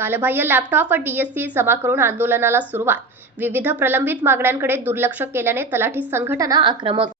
कालबाह्य लॅपटॉप व डीएससी जमा करून आंदोलनाला सुरुवात. विविध प्रलंबित मागण्यांकडे दुर्लक्ष केल्याने तलाठी संघटना आक्रमक.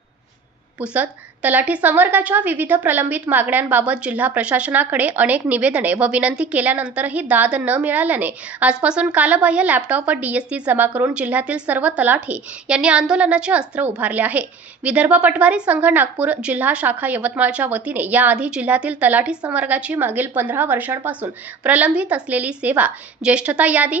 पुसत तलाठी संवर्गाच्या विविध प्रलंबित मागण्यांबाबत जिल्हा प्रशासनाकडे अनेक निवेदने व विनंती केल्यानंतरही दाद न मिळाल्याने आजपासून कालबाह्य लॅपटॉप व डीएससी जमा करून जिल्ह्यातील सर्व तलाठी यांनी आंदोलनाचे अस्त्र उभारले आहे. विदर्भ पटवारी संघ नागपूर जिल्हा शाखा यवतमाळच्या वतीने याआधी जिल्ह्यातील तलाठी संवर्गाची मागील पंधरा वर्षांपासून प्रलंबित असलेली सेवा ज्येष्ठता यादी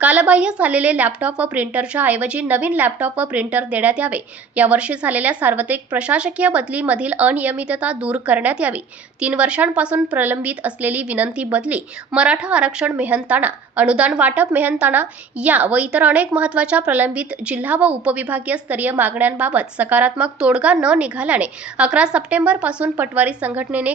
कालबाह्य झालेले लॅपटॉप व प्रिंटरच्या ऐवजी नवीन लॅपटॉप व प्रिंटर देण्यात यावे. यावर्षी झालेल्या सार्वत्रिक प्रशासकीय मधील अनियमितता दूर करण्यात यावी. तीन वर्षांपासून प्रलंबित असलेली विनंती बदली मराठा आरक्षण मेहनताना अनुदान वाटप मेहनताना या व इतर अनेक महत्त्वाच्या प्रलंबित जिल्हा व उपविभागीय स्तरीय मागण्यांबाबत सकारात्मक तोडगा न निघाल्याने अकरा सप्टेंबरपासून पटवारी संघटनेने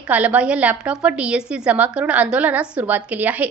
कालबाह्य लॅपटॉप व डीएससी जमा करून आंदोलनास सुरुवात केली आहे.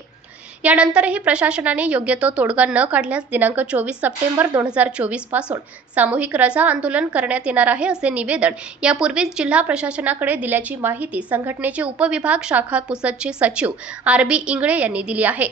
यानंतरही प्रशासनाने योग्य तो तोडगा न काढल्यास दिनांक चोवीस सप्टेंबर दोन हजार चोवीसपासून सामूहिक रजा आंदोलन करण्यात येणार आहे असे निवेदन यापूर्वीच जिल्हा प्रशासनाकडे दिल्याची माहिती संघटनेचे उपविभाग शाखा पुसदचे सचिव आर बी इंगळे यांनी दिली आहे.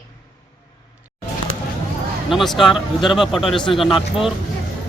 नमस्कार विदर्भ पटवारी संघ नागपूर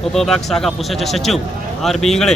उपविभाग शाखा पुसदचे सचिव आर बी इंगळे.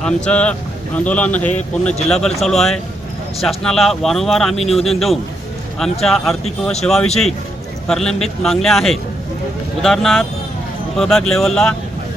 आमचं आंदोलन हे पूर्ण जिल्हाभर चालू आहे. शासनाला वारंवार आम्ही निवेदन देऊन आमच्या आर्थिक व सेवाविषयी प्रलंबित मागण्या आहेत उदाहरणार्थ उपविभाग लेवलला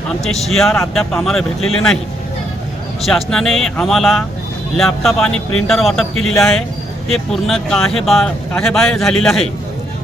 आमचे शिहार अद्याप आम्हाला भेटलेले नाही. शासनाने आम्हाला लॅपटॉप आणि प्रिंटर वाटप केलेले आहे. ते पूर्ण काहे बा काहेबाहेर झालेले आहे?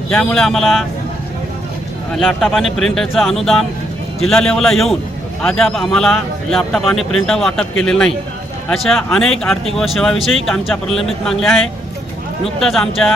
त्यामुळे आम्हाला लॅपटॉप आणि प्रिंटरचं अनुदान जिल्हा लेवलला येऊन अद्याप आम्हाला लॅपटॉप आणि प्रिंटर वाटप केलेलं नाही. अशा अनेक आर्थिक व सेवाविषयी आमच्या प्रलंबित मागण्या आहे. नुकतंच आमच्या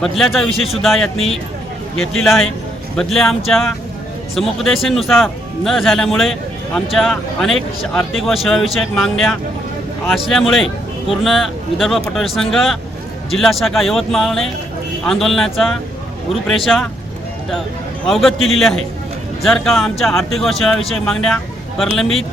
बदल्याचा विषयसुद्धा यातनी घेतलेला आहे. बदल्या आमच्या समुपदेशानुसार न झाल्यामुळे आमच्या अनेक श- आर्थिक व सेवाविषयक मागण्या असल्यामुळे पूर्ण विदर्भ पटवारी संघ जिल्हा शाखा यवतमाळने आंदोलनाचा रूपरेषा अवगत केलेली आहे. जर का आमच्या आर्थिक व सेवाविषयक मागण्या प्रलंबित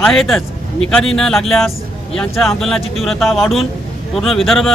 आहेतच निकाली न लागल्यास यांच्या आंदोलनाची तीव्रता वाढून पूर्ण विदर्भ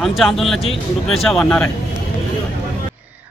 आमच्या आंदोलनाची रूपरेषा वाढणार आहे.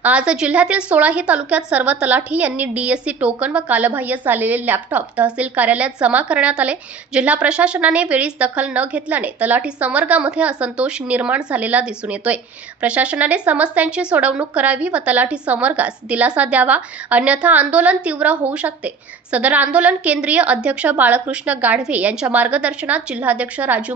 आज जिल्ह्यातील सोळाही तालुक्यात सर्व तलाठी यांनी डीएससी टोकन व कालबाह्य झालेले लॅपटॉप तहसील कार्यालयात जमा करण्यात आले. जिल्हा प्रशासनाने वेळीच दखल न घेतल्याने तलाठी संवर्गामध्ये असंतोष निर्माण झालेला दिसून येतोय. प्रशासनाने समस्यांची सोडवणूक करावी व तलाठी संवर्गास दिलासा द्यावा. अन्यथा आंदोलन तीव्र होऊ शकते. सदर आंदोलन केंद्रीय अध्यक्ष बाळकृष्ण गाढवे यांच्या मार्गदर्शनात जिल्हाध्यक्ष राजू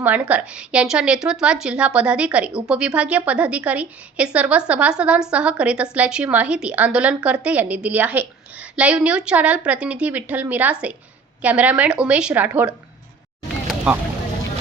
माणकर यांच्या नेतृत्वात जिल्हा पदाधिकारी उपविभागीय पदाधिकारी हे सर्व सभासदांसह करीत असल्याची माहिती आंदोलनकर्ते यांनी दिली आहे. लाईव्ह न्यूज चॅनल प्रतिनिधी विठ्ठल मिरासे कॅमेरामॅन उमेश राठोड.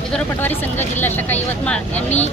विदर्भ पटवारी संघ जिल्हा शाखा यवतमाळ यांनी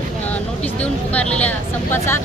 नोटीस देऊन पुकारलेल्या संपाचा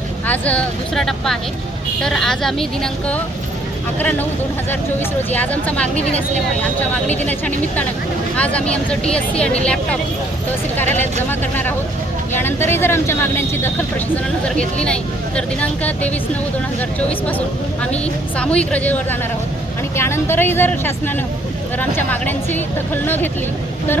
आज दुसरा टप्पा आहे. तर आज आम्ही दिनांक अकरा नऊ दोन हजार चोवीस रोजी आज आमचा मागणी दिन असल्यामुळे आमच्या मागणी दिनाच्या निमित्तानं आज आम्ही आमचं डी एस सी आणि लॅपटॉप तहसील कार्यालयात जमा करणार आहोत. यानंतरही जर आमच्या मागण्यांची दखल प्रशासनानं जर घेतली नाही तर दिनांक तेवीस नऊ दोन हजार चोवीसपासून आम्ही सामूहिक रजेवर जाणार आहोत. आणि त्यानंतरही जर शासनानं जर आमच्या मागण्यांची दखल न घेतली तर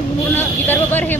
पूर्ण विदर्भभर हे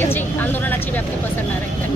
याची आंदोलनाची व्याप्ती पसरणार आहे.